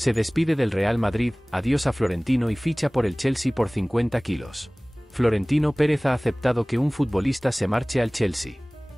Se despide del Real Madrid, adiós a Florentino y ficha por el Chelsea por 50 kilos. Florentino Pérez ha aceptado que un futbolista se marche al Chelsea.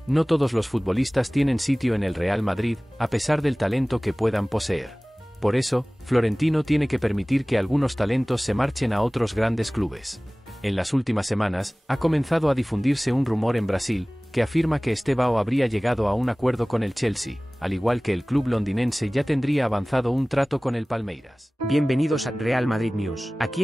No todos los futbolistas tienen sitio en el Real Madrid, a pesar del talento que puedan poseer. Por eso, Florentino tiene que permitir que algunos talentos se marchen a otros grandes clubes. En las últimas semanas, ha comenzado a difundirse un rumor en Brasil, que afirma que Estebao habría llegado a un acuerdo con el Chelsea, al igual que el club londinense ya tendría avanzado un trato con el Palmeiras. Bienvenidos a Real Madrid News. Aquí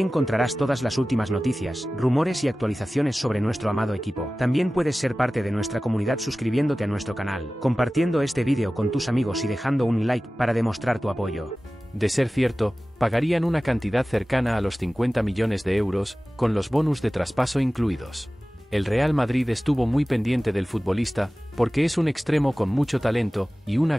encontrarás todas las últimas noticias, rumores y actualizaciones sobre nuestro amado equipo. También puedes ser parte de nuestra comunidad suscribiéndote a nuestro canal, compartiendo este vídeo con tus amigos y dejando un like para demostrar tu apoyo. De ser cierto, pagarían una cantidad cercana a los 50 millones de euros, con los bonus de traspaso incluidos el Real Madrid estuvo muy pendiente del futbolista, porque es un extremo con mucho talento y una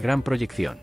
gran proyección.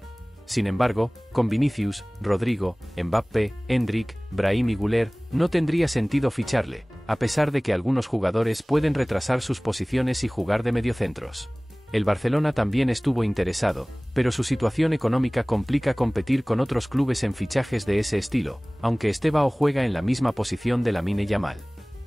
Sin embargo, con Vinicius, Rodrigo, Mbappé, Hendrik, Brahim y Guler, no tendría sentido ficharle, a pesar de que algunos jugadores pueden retrasar sus posiciones y jugar de mediocentros. El Barcelona también estuvo interesado, pero su situación económica complica competir con otros clubes en fichajes de ese estilo, aunque Estebao juega en la misma posición de la Mine Yamal.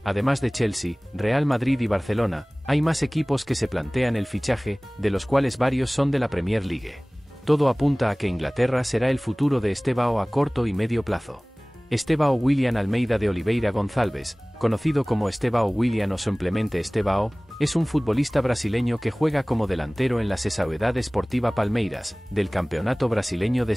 Además de Chelsea, Real Madrid y Barcelona, hay más equipos que se plantean el fichaje, de los cuales varios son de la Premier League. Todo apunta a que Inglaterra será el futuro de Estebao a corto y medio plazo. Estebao William Almeida de Oliveira González, conocido como Estebao William o simplemente Estebao, es un futbolista brasileño que juega como delantero en la Sociedad Esportiva Palmeiras, del Campeonato Brasileño de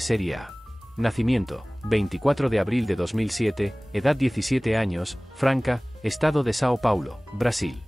Serie A. Nacimiento, 24 de abril de 2007, edad 17 años, Franca, Estado de Sao Paulo, Brasil.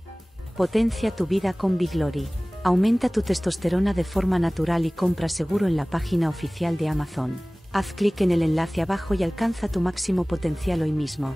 Potencia tu vida con Biglori. Aumenta tu testosterona de forma natural y compra seguro en la página oficial de Amazon. Haz clic en el enlace abajo y alcanza tu máximo potencial hoy mismo.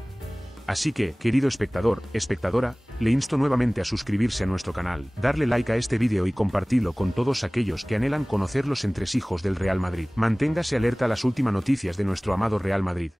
Así que, querido espectador, espectadora, le insto nuevamente a suscribirse a nuestro canal, darle like a este vídeo y compartirlo con todos aquellos que anhelan conocer los entresijos del Real Madrid. Manténgase alerta a las últimas noticias de nuestro amado Real Madrid.